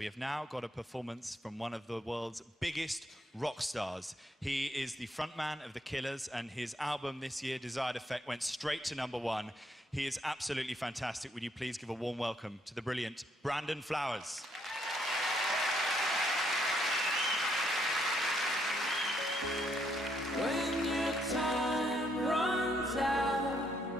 we have now got a performance from one of the world's biggest rock stars. He is the frontman of The Killers, and his album this year, Desired Effect, went straight to number one. He is absolutely fantastic. Would you please give a warm welcome to the brilliant Brandon Flowers?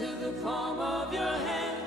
Into the palm of your hand.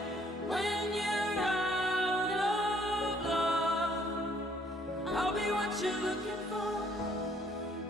When you're out of love, I'll be what you're looking for,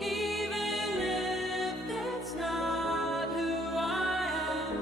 even if it's not who I am.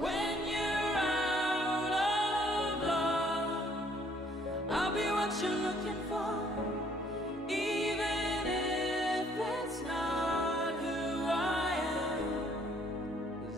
When you're out of love, I'll be what you're looking for,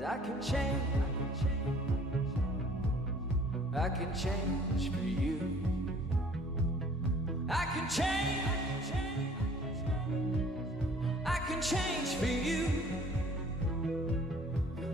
I can change, I can change for you. I can change, I can change for you.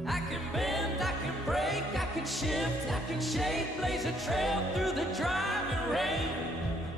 I can bend, I can break, I can shift, I can shape, blaze a trail through the driving rain.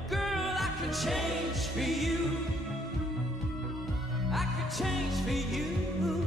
Girl, I can change for you. I can change for you.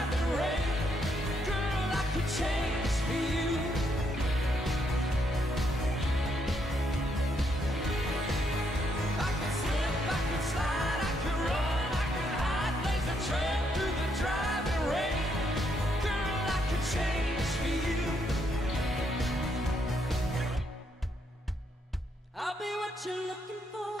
you're looking for.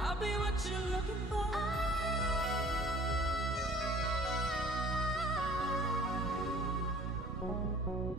I'll be what you're looking for.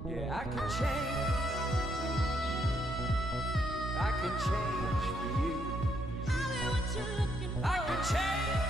Yeah, I can change. I can change for you. I can change.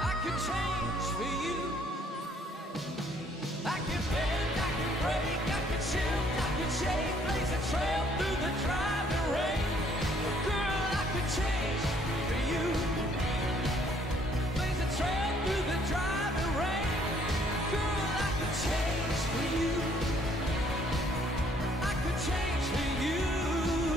I can change for.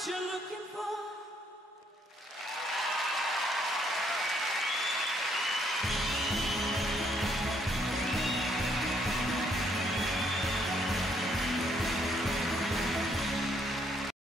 what you're looking for.